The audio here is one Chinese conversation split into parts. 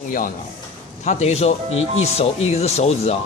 重要的，它等于说你一手一只手指啊，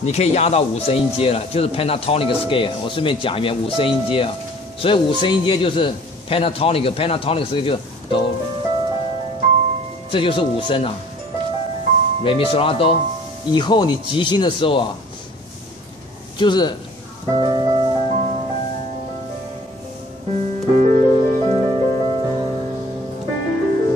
你可以压到五声音阶了，就是 pentatonic scale。我顺便讲一遍五声音阶啊，所以五声音阶就是 pentatonic，pentatonic scale 就是哆，这就是五声啊，re mi sol la do。以后你即兴的时候啊，就是。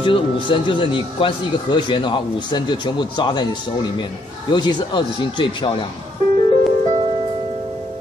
就是五声，就是你光是一个和弦的话，五声就全部抓在你手里面尤其是二指琴最漂亮，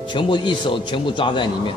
全部一手全部抓在里面。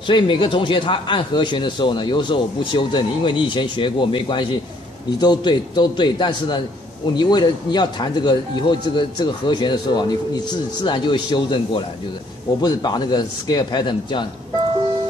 所以每个同学他按和弦的时候呢，有时候我不修正你，因为你以前学过没关系，你都对都对。但是呢，你为了你要弹这个以后这个这个和弦的时候啊，你你自自然就会修正过来。就是我不是把那个 scale pattern 这样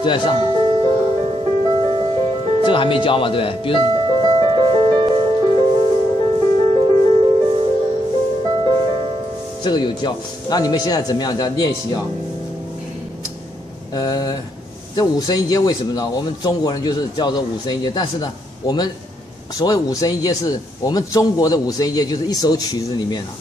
就在上，这个还没教嘛，对不对？比如。这个有教，那你们现在怎么样在练习啊？呃，这五声音阶为什么呢？我们中国人就是叫做五声音阶，但是呢，我们所谓五声音阶是我们中国的五声音阶，就是一首曲子里面啊，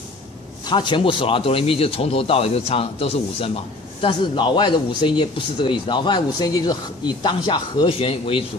它全部手拉哆来咪就从头到尾就唱都是五声嘛。但是老外的五声音阶不是这个意思，老外五声音阶就是以当下和弦为主，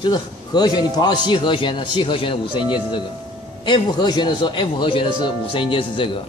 就是和弦你跑到西和弦的西和弦的五声音阶是这个。F 和弦的时候，F 和弦的是五声音阶是这个，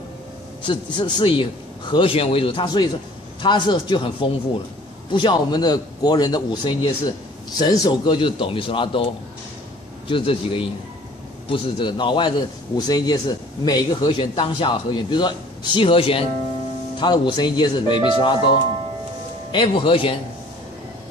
是是是以和弦为主，它所以说它是就很丰富了，不像我们的国人的五声音阶是整首歌就是哆咪嗦拉哆，就是这几个音，不是这个老外的五声音阶是每个和弦当下和弦，比如说西和弦，它的五声音阶是瑞咪嗦拉哆，F 和弦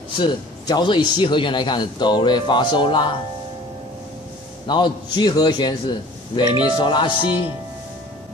是假如说以西和弦来看是哆瑞发嗦拉，然后 G 和弦是。瑞咪嗦拉西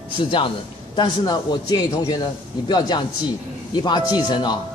是这样子，但是呢，我建议同学呢，你不要这样记，你把它记成啊，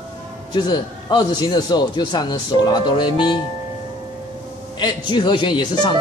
就是二指琴的时候就唱成索拉哆来咪，哎，G 和弦也是唱，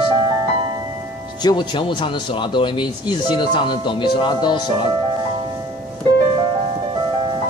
全部全部唱成索拉哆来咪，一指琴都唱成哆咪嗦拉哆索拉，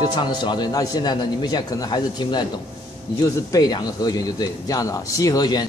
就唱成索拉哆。那现在呢，你们现在可能还是听不太懂，你就是背两个和弦就对了，这样子啊，西和弦。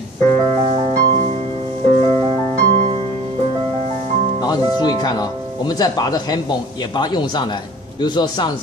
然后你注意看啊，我们再把这 handbone 也把它用上来，比如说上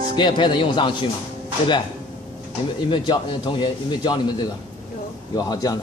scale pattern 用上去嘛，对不对？有没有有没有教呃同学有没有教你们这个？有。有好这样的。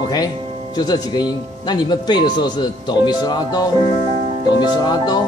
OK，就这几个音，那你们背的时候是哆咪嗦拉哆，哆咪嗦拉哆。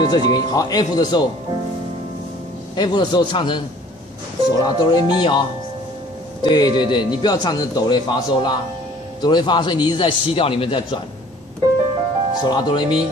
就这几个音，好，F 的时候，F 的时候唱成嗦拉哆来咪啊，对对对，你不要唱成哆来发嗦拉，哆来发，嗦你一直在西调里面在转，嗦拉哆来咪，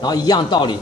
然后一样道理。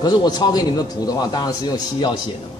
可是我抄给你们谱的话，当然是用西调写的嘛，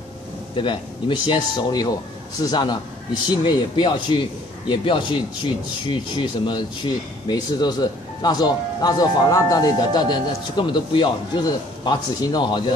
对不对？你们先熟了以后，事实上呢，你心里面也不要去。也不要去去去去什么去，每次都是那时候那时候法拉达里的哒哒那根本都不要，就是把指型弄好就。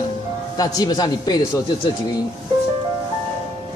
但基本上你背的时候就这几个音，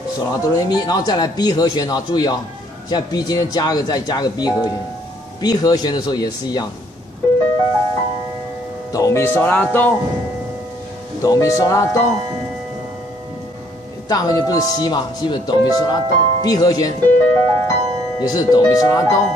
嗦拉哆来咪，然后再来 B 和弦啊，注意啊，现在 B 今天加个再加个 B 和弦，B 和弦的时候也是一样，哆咪嗦拉哆，哆咪嗦拉哆，大和弦不是西吗？西不是哆咪嗦拉哆，B 和弦。也是哆咪嗦拉哆，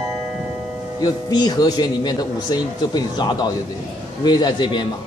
因为 B 和弦里面的五声音就被你抓到，对不对？V 在这边嘛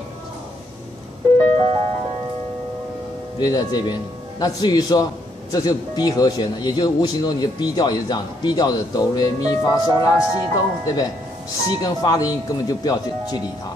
，V 在这边。那至于说这就 B 和弦了，也就是无形中你的 B 调也是这样的，B 调的哆来咪发嗦拉西哆，对不对？西跟发的音根本就不要去去理它。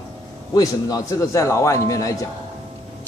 为什么呢？这个在老外里面来讲，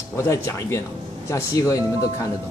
我再讲一遍了，像西和你们都看得懂。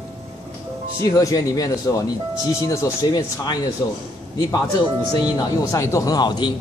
西和弦里面的时候，你即兴的时候随便插音的时候。你把这五声音呢用上去都很好听，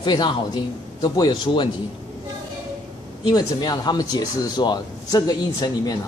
非常好听，都不会有出问题。因为怎么样？他们解释说，这个音程里面呢，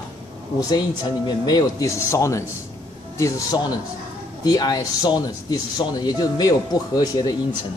五声音程里面没有 dissonance，dissonance，d i sonance，dissonance，也就是没有不和谐的音程，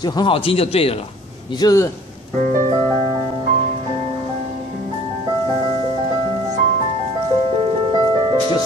就很好听就对了。你就是。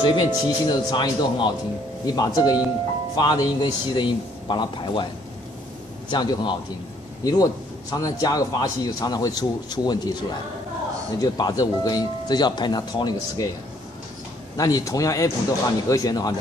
随便提心的长音都很好听。你把这个音发的音跟吸的音把它排外，这样就很好听。你如果常常加个发吸，就常常会出出问题出来。那就把这五个音，这叫 pentatonic scale。那你同样 F 的话，你和弦的话呢？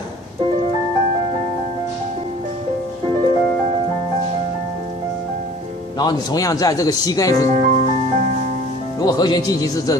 然后你同样在这个 C 跟 F，如果和弦进行是这，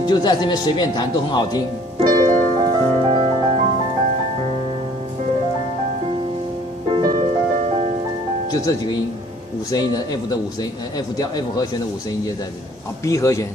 你就在这边随便弹都很好听。就这几个音，五声音的 F 的五声呃 F 调 F 和弦的五声音阶在这里。好，B 和弦，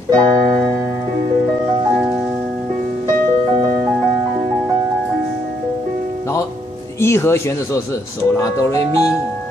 然后一和弦的时候是手拉哆来咪，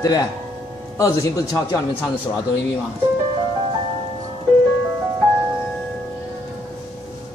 对不对？二指琴不是教教你们唱的手拉哆来咪吗？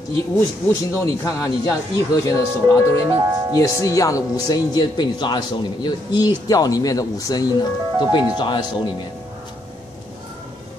你无无形中你看看，你这样一和弦的手拉哆来咪也是一样的，五声音阶被你抓在手里面，因为一调里面的五声音呢都被你抓在手里面。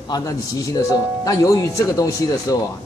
啊，那你即兴的时候，那由于这个东西的时候啊，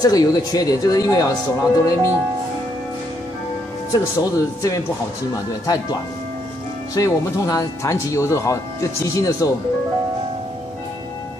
这个有一个缺点，就是因为啊手拉哆来咪，这个手指这边不好听嘛，对不对？太短了。所以我们通常弹琴有时候好，就即兴的时候，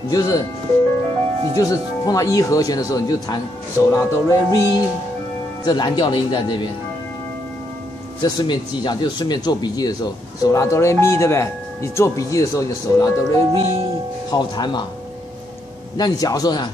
你就是你就是碰到一和弦的时候，你就弹手拉哆来咪，这蓝调的音在这边。这顺便记一下，就顺便做笔记的时候，手拉哆来咪，对不对？你做笔记的时候，你的手拉哆来咪，好弹嘛。那你假如说呢？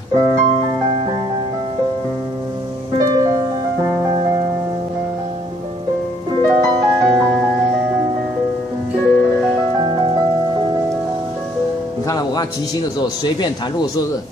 我刚即兴的时候随便弹，如果说是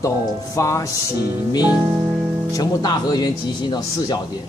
哆发西咪，全部大和弦即兴到四小节，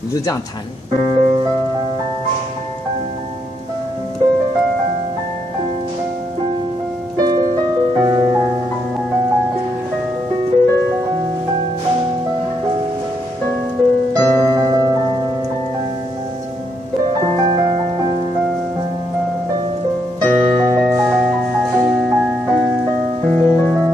你就这样弹。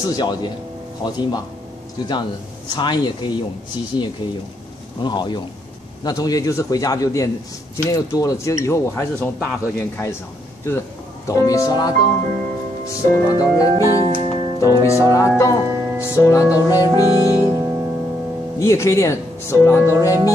四小节，好听吧？就这样子，插音也可以用，即兴也可以用，很好用。那同学就是回家就练，今天又多了，就以后我还是从大和弦开始啊，就是哆咪嗦拉哆，嗦拉哆来咪，哆咪嗦拉哆，嗦拉哆来咪。你也可以练嗦拉哆来咪，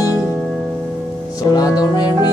嗦拉哆来咪，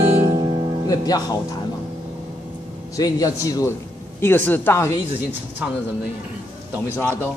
因为比较好弹嘛。所以你要记住，一个是大和弦一指琴唱成什么东西？哆咪嗦拉哆，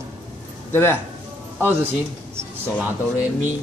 对不对？二指琴，嗦拉哆来咪，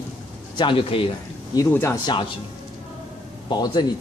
这样就可以了，一路这样下去，保证你。